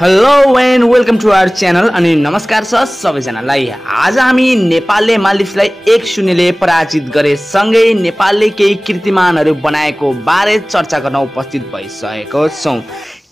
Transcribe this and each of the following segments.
Hello and welcome to our channel अनि नमस्कार छ सबैजनालाई। आज हामी नेपालले मालदिप्सलाई एक शून्यले पराजित गरे सँगै नेपालले केही कीर्तिमानहरू बनाएको बारे चर्चा गर्न उपस्थित भइसकेको छौँ।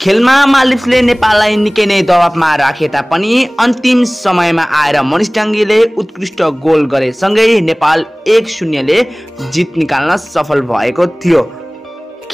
खेलमा मालदिप्सले नेपाललाई निकै नै दबावमा राखे तापनि अन्तिम समयमा आएर मनिष डाङ्गीले उत्कृष्ट गोल गरे सँगै नेपाल एक शून्यले जित निकाल्न सफल भएको थियो।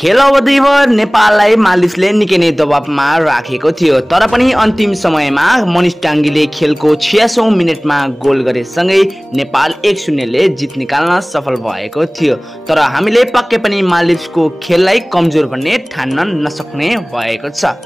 खेल अवधिभर नेपाललाई मालिसले निकै नै दबावमा राखेको थियो। तर पनि अन्तिम समयमा मनिष टाङ्गीले खेलको छियासौँ मिनटमा गोल गरेसँगै नेपाल एक शून्यले जित निकाल्न सफल भएको थियो। तर हामीले पक्कै पनि मालिसको खेललाई कमजोर भन्ने ठान्न नसक्ने भएको छ।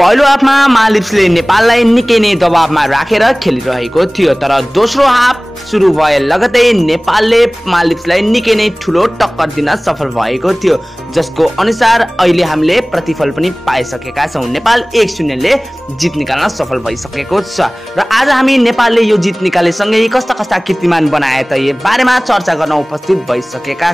पहिलो हाफमा मालिप्सले नेपाललाई निकै नै दबावमा राखेर खेलिरहेको थियो तर दोस्रो हाफ सुरु भए लगतै नेपालले मालिप्सलाई निकै नै ठुलो टक्कर दिन सफल भएको थियो जसको अनुसार अहिले हामीले प्रतिफल पनि पाइसकेका छौँ। नेपाल एक शून्यले जित निकाल्न सफल भइसकेको छ र आज हामी नेपालले यो जित निकालेसँगै कस्ता कस्ता कीर्तिमान बनाए त यो बारेमा चर्चा गर्न उपस्थित भइसकेका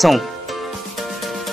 छौँ।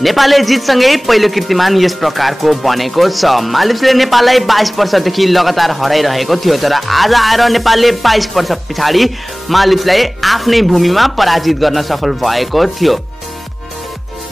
नेपालले जितसँगै पहिलो कीर्तिमान यस प्रकारको बनेको छ। मालिप्सले नेपाललाई बाइस वर्षदेखि लगातार हराइरहेको थियो तर आज आएर नेपालले बाइस वर्ष पछाडि मालिप्सलाई आफ्नै भूमिमा पराजित गर्न सफल भएको थियो।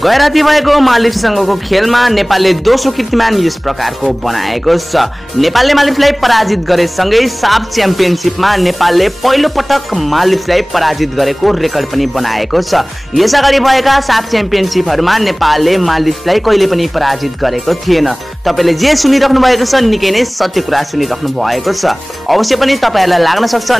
गैराती भएको मालिफसँगको खेलमा नेपालले दोस्रो कीर्तिमान यस प्रकारको बनाएको छ। नेपालले मालिफलाई पराजित गरेसँगै साफ च्याम्पियनसिपमा नेपालले पहिलो पटक मालिफलाई पराजित गरेको रेकर्ड पनि बनाएको छ। यस अगाडि भएका साफ च्याम्पियनसिपहरूमा नेपालले मालिफलाई कहिले पनि पराजित गरेको थिएन। तपाईँले जे सुनिराख्नु भएको छ निकै नै सत्य कुरा सुनिराख्नु भएको छ। अवश्य पनि तपाईँहरूलाई लाग्न सक्छ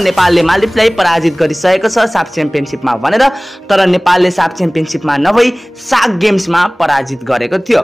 नेपालले मालिफलाई पराजित गरिसकेको छ साफ च्याम्पियनसिपमा भनेर तर नेपालले साफ च्याम्पियनसिपमा नभई साग गेम्समा पराजित गरेको थियो।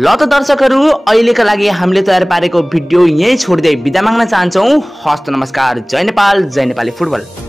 ल त दर्शकहरू अहिलेका लागि हामीले तयार पारेको भिडियो यहीँ छोडिँदै बिदा माग्न चाहन्छौँ। हस्त नमस्कार। जय नेपाल जय नेपाली फुटबल।